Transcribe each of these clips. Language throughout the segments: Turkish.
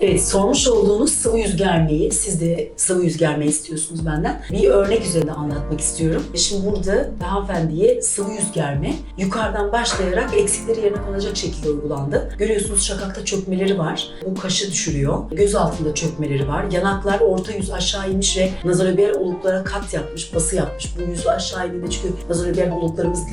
Evet, sormuş olduğunuz sıvı yüz germeyi, siz de sıvı yüz germeyi istiyorsunuz benden. Bir örnek üzerinde anlatmak istiyorum. Şimdi burada hanımefendiye sıvı yüz germe yukarıdan başlayarak eksikleri yerine konacak şekilde uygulandı. Görüyorsunuz şakakta çökmeleri var. Bu kaşı düşürüyor. Göz altında çökmeleri var. Yanaklar orta yüz aşağı inmiş ve nazolabial oluklara kat yapmış, bası yapmış. Bu yüzü aşağı indiğinde çünkü nazolabial oluklarımız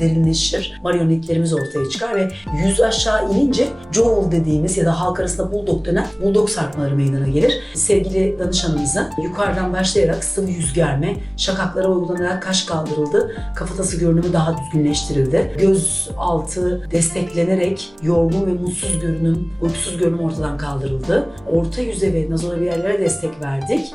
derinleşir. Marionetlerimiz ortaya çıkar ve yüz aşağı inince jowl dediğimiz ya da halk arasında bulldog denen bulldog sarkmaları meydana gelir. Sevgili danışanımıza yukarıdan başlayarak sıvı yüz germe, şakaklara uygulanarak kaş kaldırıldı. Kafatası görünümü daha düzgünleştirildi. Göz altı desteklenerek yorgun ve mutsuz görünüm, uykusuz görünüm ortadan kaldırıldı. Orta yüze ve nazolabiyallere destek verdik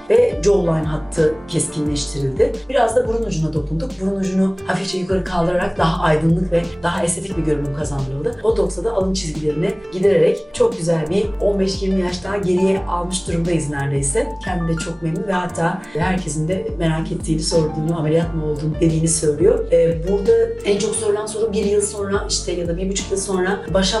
ve jawline hattı keskinleştirildi. Biraz da burun ucuna dokunduk. Burun ucunu hafifçe yukarı kaldırarak daha aydınlık ve daha estetik bir görünüm kazandırıldı. Botoks'a da alın çizgilerini gidererek çok güzel bir 15-20 yaş daha geriye almış durumdayız neredeyse. Kendim de çok memnun ve hatta herkesin de merak ettiğini, sorduğunu, ameliyat mı oldun dediğini söylüyor. Ee, burada en çok sorulan soru bir yıl sonra işte ya da bir buçuk yıl sonra başa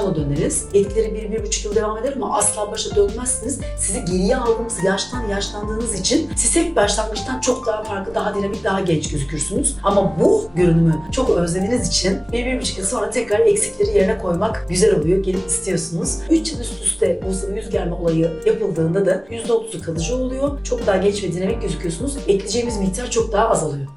mı döneriz? Etkileri bir, bir buçuk yıl devam eder ama asla başa dönmezsiniz. Sizi geriye aldığımız yaştan yaşlandığınız için siz hep başlangıçtan çok daha farklı, daha dinamik, daha genç gözükürsünüz. Ama bu görünümü çok özlediğiniz için bir, bir buçuk yıl sonra tekrar eksikleri yerine koymak güzel oluyor. Gelip istiyorsunuz. 3 yıl üst üste bu germe olayı yapıldığında da %30'u kalıcı oluyor. Çok daha genç ve dinamik gözüküyorsunuz. Ekleyeceğimiz miktar çok daha azalıyor.